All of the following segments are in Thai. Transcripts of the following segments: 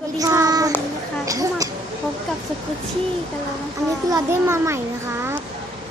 สวัสดีค่ะวันนี้นะคะก็มาพบกับสกุชชี่กันแล้วนะคะอันนี้คือเราได้มาใหม่นะครับ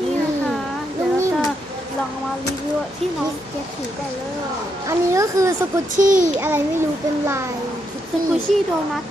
นี่นะคะนุ่เดี๋ยวมเรานิ่มจะลองมารีวิวที่น้องเก็ตถือกันเลยอันนี้ก็คือสกุชชี่อะไรไม่รู้เป็นลายสกุชชี่โดนัท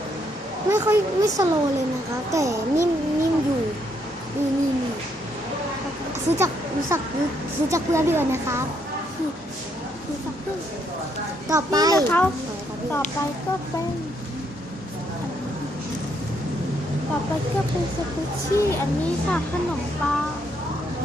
ไม่ค่อยไม่สโลว์เลยนะคะ แต่นิ่มนิ่มอยู่นี่นี่นี่ซื้อจากรู้สักซื้อจากเพื่อนเดือนนะครับคือสักครึ่งต่อไปนี่นะคะต่ต่ออไปก็เป็น ต่อไปก็เป็นสกุชชี่ อันนี้ค่ะขนมปัง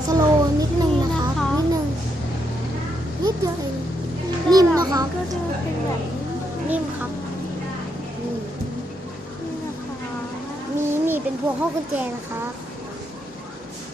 สโลว์นิดนึงนะคะนี่นะคะนิดนึงนิดเดียวเองนิ่มนะครับก็จะเป็นแบบนี้นิ่มครับนี่นี่นะคะมีนี่เป็นพวงห้องกุญแจนะครับ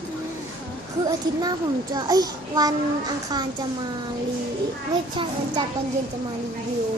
นี่นะคะคืออาทิตย์หน้าผมจะ เอ้ย วันอังคารจะมารีไม่ใช่วันจันทร์ตอนเย็นจะมารีวิว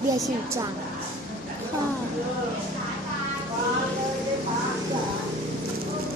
เบียร์ชิวจังค่ะ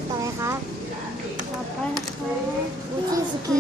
ต่อไปครับต่อไปนะคะวิธีสกี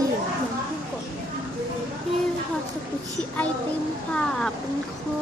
นี่ค่ะสกุชิไอติมค่ะ เป็นโค้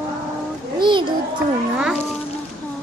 ดนี่ดูถุงนะนะคะ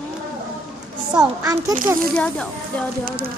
สองอันแค่เดี๋เจ็ยวดเดี๋ยวเดี๋ยวเดี๋ยวเดี๋ยวเดี๋ยว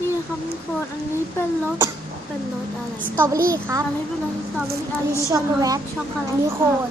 นี่นะคะเป็นโค้ดอันนี้เป็นรสเป็นรสอะไร สตรอเบอรี่ครับอันนี้เป็นรสสตรอเบอรี่อันนี้ช็อกโกแลตช็อกโกแลตอันนี้โคน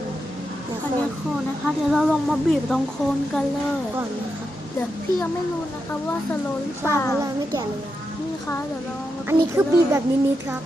เดี๋ยวอันโคนี้นโคนนะคะ เดี๋ยวเราลองมาบีบตรงโคนกันเลยก่อนนะครับเดี๋ยวพี่ยังไม่รู้นะคะว่าสโลว์หรือเปป้าล่าเขาเลยไม่แกะเลยนี่ค่ะเดี๋ยวเรามาอันนี้คือบีบแบบนิดๆครับ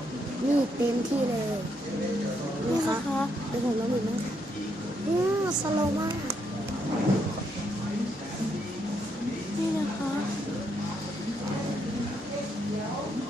นี่เต็มที่เลยนี่นี่นะค่ะคะเดี๋ยวผมลองบีบบ้างค่ะอืมสโลว์มากนี่นะคะ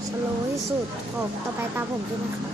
สโลว์ที่สุดออกต่อไปตามผมด้วยนะคะ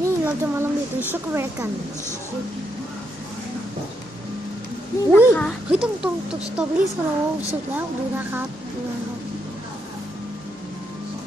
นี่เราจะมาลองบีบเป็นช็อกโกแลตกันนี่อุ้นะยคะ เฮ้ยตรงตรงตรงสตรอเบอรี่สโลว์สุดแล้วดูนะครับดูนะครับ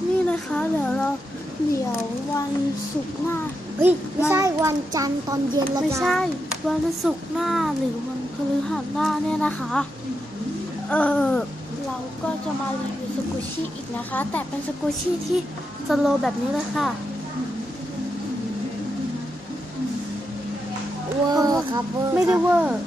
นี่นะคะเดี๋ยวเราเดี๋ยววันศุกร์หน้า เฮ้ยไม่ใช่วันจันทร์ตอนเย็นเราไม่จะใช่ วันศุกร์หน้าหรือวันพฤหัสหน้าเนี่ยนะคะ เออเราก็จะมารีวิวสกุชี่อีกนะคะ แต่เป็นสกุชี่ที่สโลว์แบบนี้เลยค่ะ เวอร์ครับเวอร์ไม่ได้ครับเวอร์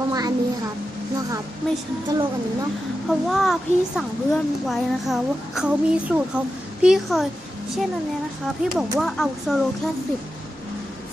ประมาณอันนี้ครับนะครับ ไม่ใช่จะโลกันนี้เนาะเพราะว่าพี่สั่งเพื่อนไว้นะคะว่าเขามีสูตรเขาพี่เคยเช่นอันเนี้ยนะคะ พี่บอกว่าเอาสโลว์แค่สิบ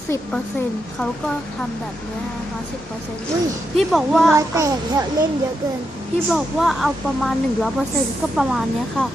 สิบเปอร์เซ็นต์เขาก็ทำแบบเนี้ยนะคะสิบเปอร์เซ็นต์อุ้ยพี่บอกว่ารว่าอยแตกแล้วเล่นเยอะเกิน พี่บอกว่าเอาประมาณหนึ่งร้อยเปอร์เซ็นต์ก็ประมาณเนี้ยค่ะ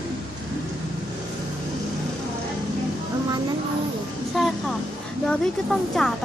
ประมาณนั้นเลยใช่ค่ะ แล้วพี่ก็ต้องจ่ายไป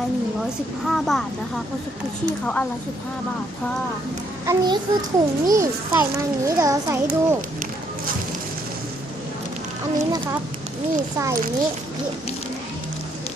115 บาทนะคะเพราะสกุชี่เขาอันละ 15 บาทค่ะ อันนี้คือถุงนี่ใส่มาอย่างนี้เดี๋ยวเราใส่ให้ดู อันนี้นะครับ นี่ใส่นี้นี่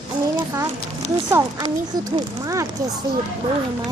อันนี้นะครับคือสองอันนี้คือถูกมากเจ็ดสิบดูเห็นไหม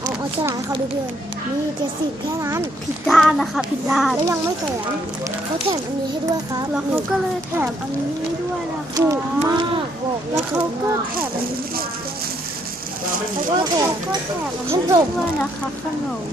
เอาเอาฉลากให้เขาดูเพื่อนนี่เจ็ดสิบแค่นั้น ผิดด้านนะคะ ผิดด้าน แล้วยังไม่แถมเขาแถมอันนี้ให้ด้วยครับแล้วเขาก็เลยแถมอันนี้ด้วยนะคะ ถูกมากบอกเลแล้ยวเขาก็ ถู แถมอันนี้ด้วย แล้วก็แถเขามก็แถมอันขนมด้วยนะคะขนม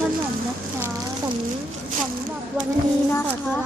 ขนมนะคะผมสำหรับวันนี้นะคะ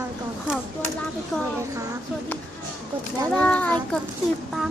ขอตัวลาไปก่อนเลยค่ะสวัสดีค่ะกดบ๊ายไลบาค์ด้วยกดติดตาม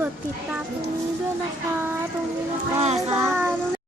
กดติดตามตรงนี้ด้วยนะคะ ตรงนี้นะคะได้ครับบ๊ายบาย